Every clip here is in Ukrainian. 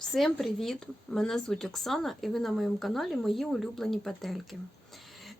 Всім привіт! Мене звуть Оксана і ви на моєму каналі Мої улюблені петельки.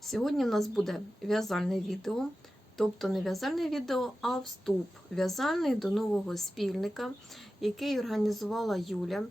Сьогодні в нас буде в'язальне відео, тобто не в'язальне відео, а вступ в'язальний до нового спільника, який організувала Юля.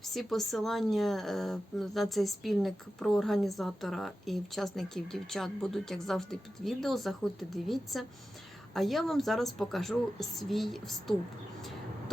Всі посилання е, на цей спільник про організатора і учасників дівчат будуть, як завжди, під відео. Заходьте, дивіться. А я вам зараз покажу свій вступ.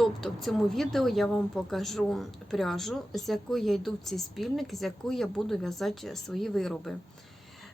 Тобто в цьому відео я вам покажу пряжу, з якою я йду в цей спільник, з якою я буду в'язати свої вироби.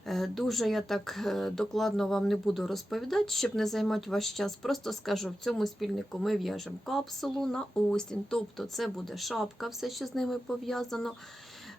Е, Дуже я так е, докладно вам не буду розповідати, щоб не займати ваш час. Просто скажу, в цьому спільнику ми в'яжемо капсулу на осінь. Тобто це буде шапка, все, що з ними пов'язано.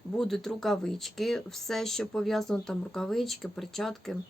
Будуть рукавички, все, що пов'язано, там рукавички, перчатки,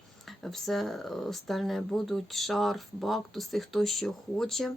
все остальне будуть шарф, бактуси, хто що хоче.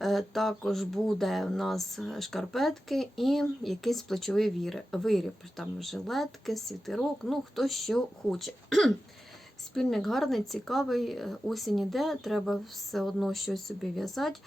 Е, Також буде у нас шкарпетки і якийсь плечовий виріб. Там жилетки, світерок, ну хто що хоче. Спільник гарний, цікавий, е, осінь іде, треба все одно щось собі в'язати.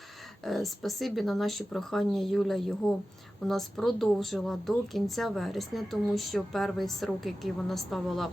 Е, Спасибі на наші прохання Юля його у нас продовжила до кінця вересня, тому що перший срок, який вона ставила,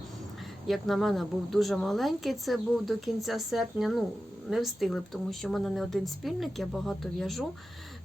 як на мене, був дуже маленький. Це був до кінця серпня. Ну, не встигли тому що в мене не один спільник, я багато в'яжу,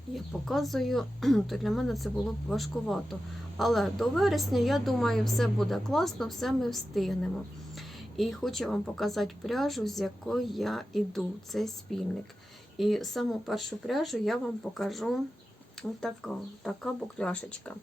я показую, то для мене це було б важкувато. Але до вересня, я думаю, все буде класно, все ми встигнемо. І хочу вам показати пряжу, з якою я йду, цей спільник. І саму першу пряжу я вам покажу така, така букляшечка.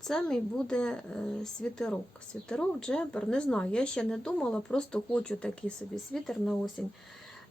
Це мій буде е, світерок. Світерок джемпер, не знаю, я ще не думала, просто хочу такий собі світер на осінь.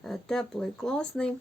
Е, Теплий, класний.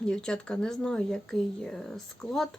Дівчатка, не знаю, який е, склад.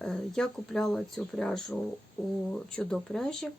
Е, Я купляла цю пряжу у чудо-пряжі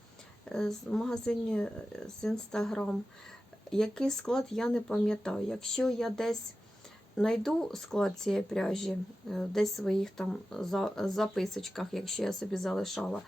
з магазині з Інстаграм. Який склад, я не пам'ятаю. Якщо я десь знайду склад цієї пряжі, десь в своїх там записочках, якщо я собі залишала,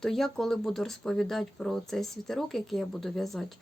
то я, коли буду розповідати про цей світерок, який я буду в'язати,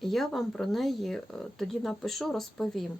я вам про неї е, тоді напишу, розповім,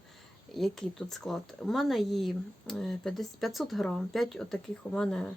який тут склад. У мене її е, 50 500 грам, 5 отаких у мене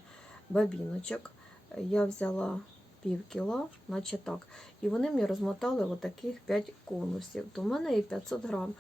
бабіночок. Я взяла пів кіла, наче так. І вони мені розмотали отаких 5 конусів. То в мене і 500 грам.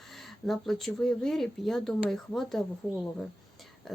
На плечовий виріб, я думаю, хватить в голови.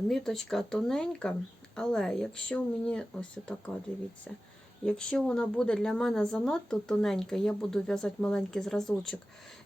Ниточка тоненька, але якщо мені ось така, дивіться. Якщо вона буде для мене занадто тоненька, я буду в'язати маленький зразочок,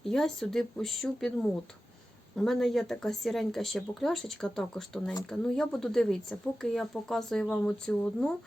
я сюди пущу підмут. У мене є така сіренька ще букляшечка, також тоненька. Ну, я буду дивитися, поки я показую вам оцю одну,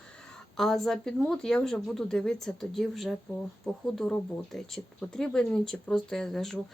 а за підмут я вже буду дивитися тоді вже по, по ходу роботи. Чи потрібен він, чи просто я в'яжу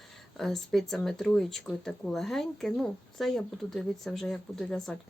е, спицями троєчкою таку легеньку. Ну, це я буду дивитися вже, як буду в'язати.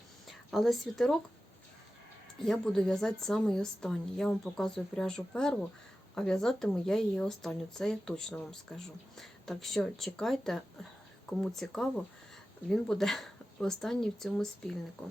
Але світерок я буду в'язати самий останній. Я вам показую пряжу перву, а в'язатиму я її останню. Це я точно вам скажу. Так що чекайте, кому цікаво, він буде останній в цьому спільнику.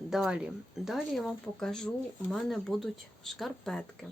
Далі, далі я вам покажу, у мене будуть шкарпетки.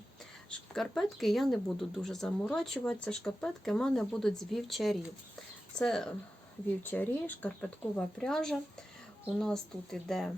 Шкарпетки я не буду дуже заморачуватися. Шкарпетки в мене будуть з вівчарів. Це вівчарі, шкарпеткова пряжа. У нас тут іде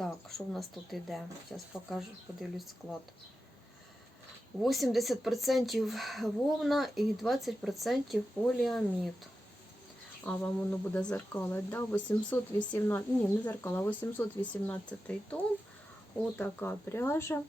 так, що в нас тут іде? Зараз покажу, подивлюсь склад. 80% вовна і 20% поліамід. А вам воно буде зеркалить, да? 818, ні, не зеркало, 818 тон. Отака пряжа.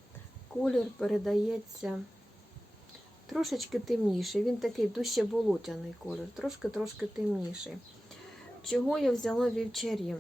Колір передається трошечки темніший. Він такий дужче болотяний колір, трошки-трошки темніший. Чого я взяла вівчарі?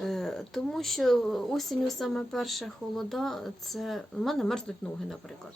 Е, Тому що осінню саме перша холода, це в мене мерзнуть ноги, наприклад.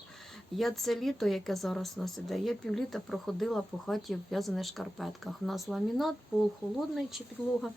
Я це літо, яке зараз у нас іде, я півліта проходила по хаті в в'язаних шкарпетках. У нас ламінат, пол холодний чи підлога.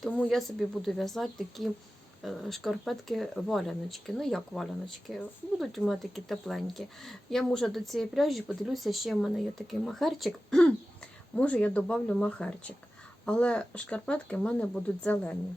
Тому я собі буду в'язати такі е, шкарпетки валяночки. Ну як валяночки? Будуть у мене такі тепленькі. Я може до цієї пряжі подивлюся, ще в мене є такий махерчик. може я додавлю махерчик. Але шкарпетки в мене будуть зелені.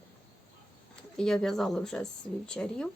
Я в'язала вже з вівчарів.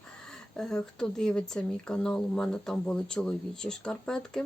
Е, Хто дивиться мій канал, у мене там були чоловічі шкарпетки.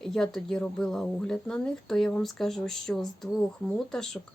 Я тоді робила огляд на них, то я вам скажу, що з двох моташок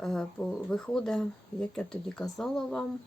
е, виходить, як я тоді казала вам,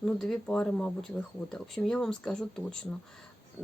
ну, дві пари, мабуть, виходить. В общем, я вам скажу точно.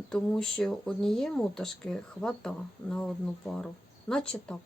тому що однієї моташки хвата на одну пару. Наче так.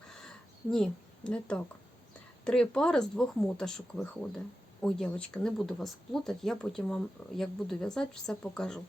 Ні, не так. Три пари з двох моташок виходить. Ой, дівчатка, не буду вас плутати, я потім вам, як буду в'язати, все покажу.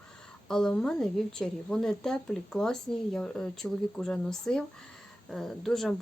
Але в мене вівчарі. Вони теплі, класні. Я, е, чоловік уже носив. е, Дуже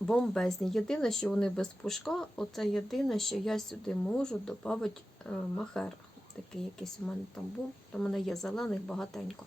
бомбезні. Єдине, що вони без пушка, оце єдине, що я сюди можу додати махер. Такий якийсь у мене там був. То в мене є зелених багатенько.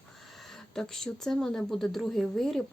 Так що це в мене буде другий виріб.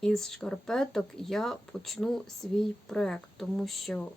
Із шкарпеток я почну свій проект, тому що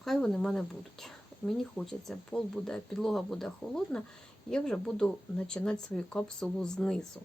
хай вони в мене будуть. Мені хочеться, пол буде, підлога буде холодна, я вже буду починати свою капсулу знизу.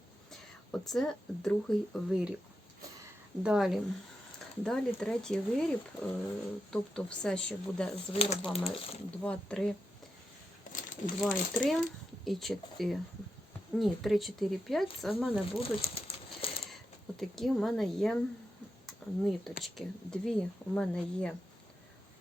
Оце другий виріб. Далі, далі третій виріб, е, тобто все, що буде з виробами 2, 3, 2 і 3 і 4. Ні, 3, 4, 5, це в мене будуть отакі в мене є ниточки. Дві у мене є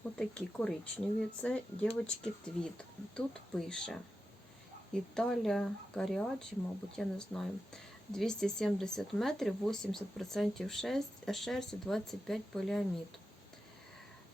отакі коричневі. Це дівчатки твіт. Тут пише Італія Каріаджі, мабуть, я не знаю. 270 метрів, 80% шерсть, шерсті, 25 поліамід.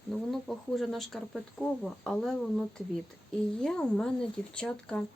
Ну, воно похоже на шкарпеткове, але воно твіт. І є у мене, дівчатка,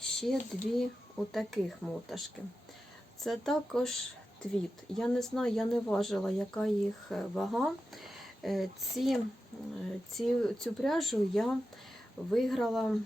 ще дві отаких моташки. Це також твіт. Я не знаю, я не важила, яка їх вага. Е, Ці, е, ці, цю пряжу я виграла.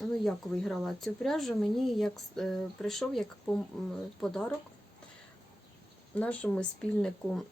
Ну, як виграла цю пряжу, мені як е, прийшов як подарок нашому спільнику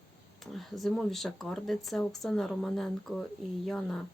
зимові шакарди. Це Оксана Романенко і Яна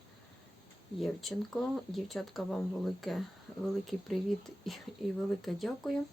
Євченко. Дівчатка, вам велике, великий привіт і, і велике дякую.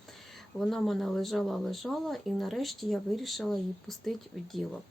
Вона мене лежала, лежала, і нарешті я вирішила її пустити в діло.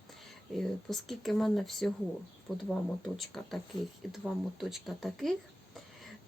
Е, Оскільки в мене всього по два моточка таких і два моточка таких,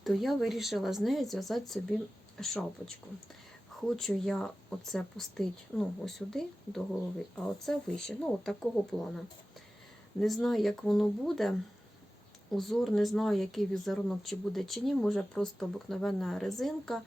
то я вирішила з нею зв'язати собі шапочку. Хочу я оце пустити ну, ось сюди до голови, а оце вище. Ну, от такого плану. Не знаю, як воно буде. Узор, не знаю, який візерунок чи буде, чи ні. Може, просто обикновенна резинка.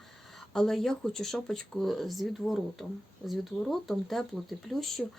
Але я хочу шапочку з відворотом. З відворотом, теплу, теплющу.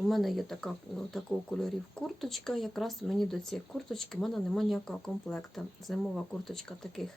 У мене є така, ну, такого кольорів курточка. Якраз мені до цієї курточки в мене немає ніякого комплекту. Зимова курточка таких,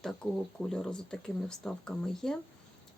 такого кольору з такими вставками є,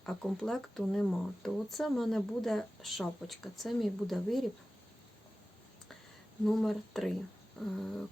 а комплекту нема. То оце в мене буде шапочка. Це мій буде виріб номер 3.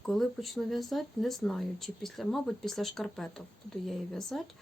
Коли почну в'язати, не знаю, чи після, мабуть, після шкарпеток буду я її в'язати.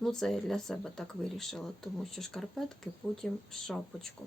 Ну, це я для себе так вирішила, тому що шкарпетки, потім шапочку.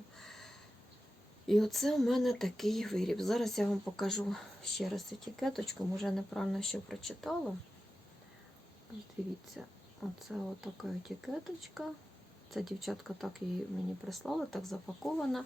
І оце у мене такий виріб. Зараз я вам покажу ще раз етикеточку, може неправильно що прочитала. Дивіться, оце отака етикеточка. Це дівчатка так її мені прислала, так запакована.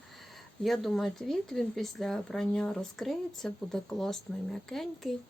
Я думаю, твіт він після прання розкриється, буде класний, м'якенький,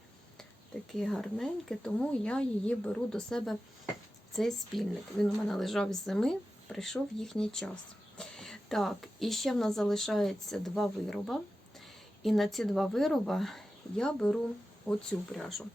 такий гарненький, тому я її беру до себе цей спільник. Він у мене лежав з зими, прийшов їхній час. Так, і ще в нас залишається два вироба. І на ці два вироба я беру оцю пряжу.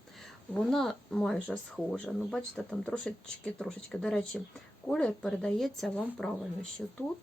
Вона майже схожа. Ну, бачите, там трошечки, трошечки. До речі, колір передається вам правильно, що тут.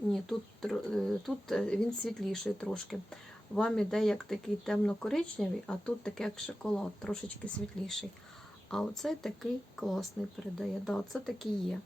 Ні, тут, е, тут е, він світліший трошки. Вам іде як такий темно-коричневий, а тут такий як шоколад, трошечки світліший. А оцей такий класний передає. Да, це такий є.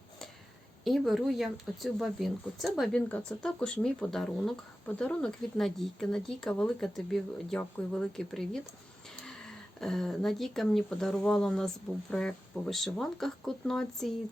І беру я оцю бабінку. Ця бабінка це також мій подарунок. Подарунок від Надійки. Надійка, велике тобі дякую, великий привіт. Е, Надійка мені подарувала, у нас був проєкт по вишиванках Код.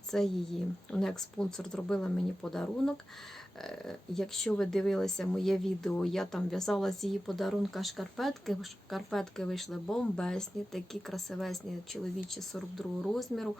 Це її. Вона як спонсор зробила мені подарунок. Е, Якщо ви дивилися моє відео, я там в'язала з її подарунка шкарпетки. Шкарпетки вийшли бомбесні, такі красивесні, чоловічі 42 розміру.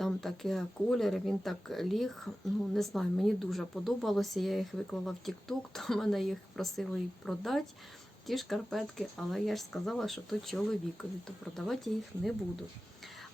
Там таке колір, він так ліг. Ну, не знаю, мені дуже подобалося. Я їх виклала в TikTok, то мене їх просили продати, ті шкарпетки, але я ж сказала, що то чоловікові, то продавати я їх не буду.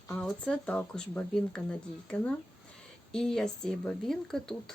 А оце також бабінка Надійкина. І я з цієї бабінки тут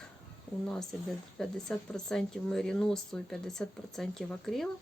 у нас іде 50% меріносу і 50% акрилу.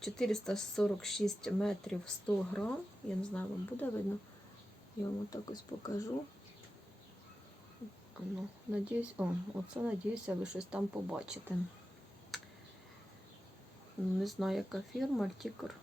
446 метрів 100 грам. Я не знаю, вам буде видно. Я вам так ось покажу. Ну, надіюсь, о, оце надіюся, ви щось там побачите. Ну, не знаю, яка фірма, Альтікор,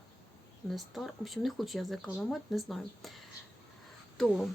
не стар. В общем, не хочу язика ламати, не знаю. То,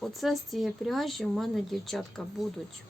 оце з цієї пряжі у мене дівчатка будуть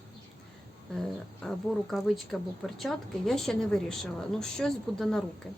е, або рукавички, або перчатки. Я ще не вирішила. Ну, щось буде на руки.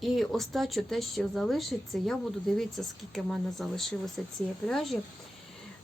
І остачу те, що залишиться, я буду дивитися, скільки в мене залишилося цієї пряжі.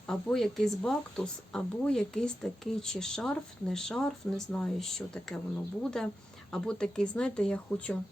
Або якийсь бактус, або якийсь такий чи шарф, не шарф, не знаю, що таке воно буде. Або такий, знаєте, я хочу.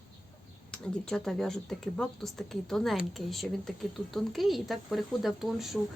Дівчата в'яжуть такий бактус, такий тоненький, що він такий тут тонкий і так переходить в тоншу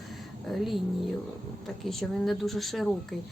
е, лінію, такий, що він не дуже широкий.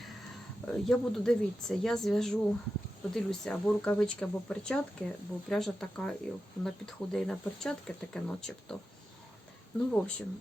Е, Я буду дивитися, я зв'яжу, подивлюся, або рукавички, або перчатки, бо пряжа така, вона підходить і на перчатки, таке начебто. Ну, в общем,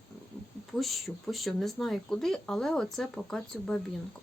пущу, пущу, не знаю куди, але оце поки цю бабінку.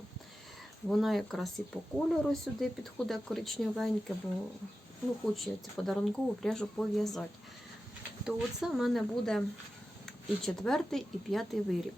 Вона якраз і по кольору сюди підходить коричневеньке, бо ну, хочу я цю подарункову пряжу пов'язати. То оце в мене буде і четвертий, і п'ятий виріб.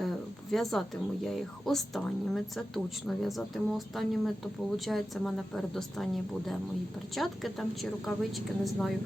Е, В'язатиму я їх останніми, це точно. В'язатиму останніми, то виходить, в мене передостанній буде мої перчатки там чи рукавички, не знаю.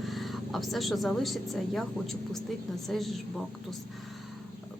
А все, що залишиться, я хочу пустити на цей ж бактус.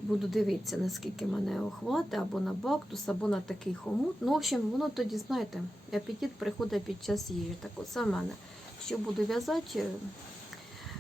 Буду дивитися, наскільки мене охвати, або на бактус, або на такий хомут. Ну, в общем, воно тоді, знаєте, апетит приходить під час їжі. Так оце в мене. Що буду в'язати, е,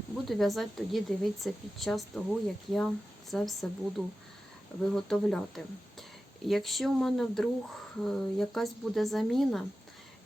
буду в'язати тоді, дивитися під час того, як я це все буду виготовляти. Якщо в мене вдруг е, якась буде заміна,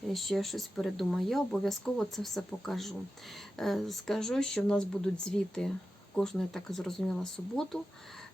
е, ще щось передумаю, я обов'язково це все покажу. Е, Скажу, що в нас будуть звіти кожної, так зрозуміла, суботу.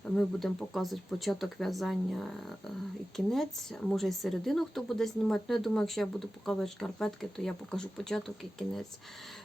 Ми будемо показувати початок в'язання е, і кінець, може і середину хто буде знімати. Ну, я думаю, якщо я буду показувати шкарпетки, то я покажу початок і кінець.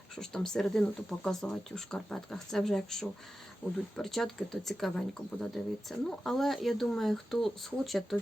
Що ж там середину, то показувати у шкарпетках. Це вже якщо будуть перчатки, то цікавенько буде дивитися. Ну, але я думаю, хто схоче, той,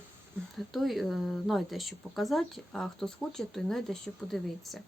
той е, знайде, що показати, а хто схоче, той знайде, що подивитися.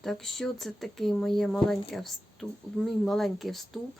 Так що це такий моє маленьке вступ, мій маленький вступ,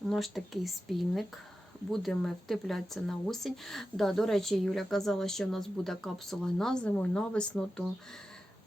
наш такий спільник. Будемо втеплятися на осінь. Да, до речі, Юля казала, що в нас буде капсула на зиму, і на весну, то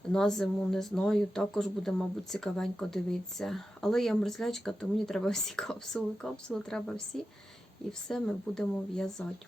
на зиму не знаю. Також буде, мабуть, цікавенько дивитися. Але я мерзлячка, то мені треба всі капсули. Капсули треба всі. І все ми будемо в'язати.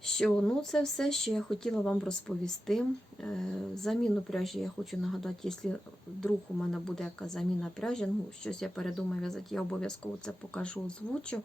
Що, ну, це все, що я хотіла вам розповісти. Е, Заміну пряжі я хочу нагадати, якщо вдруг у мене буде яка заміна пряжі, ну, щось я передумаю в'язати, я обов'язково це покажу, озвучу.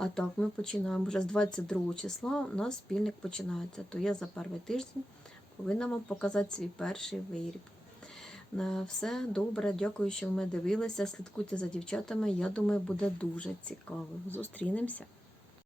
А так, ми починаємо вже з 22 числа, у нас спільник починається. То я за перший тиждень повинна вам показати свій перший виріб. На все добре, дякую, що ви мене дивилися. Слідкуйте за дівчатами. Я думаю, буде дуже цікаво. Зустрінемося.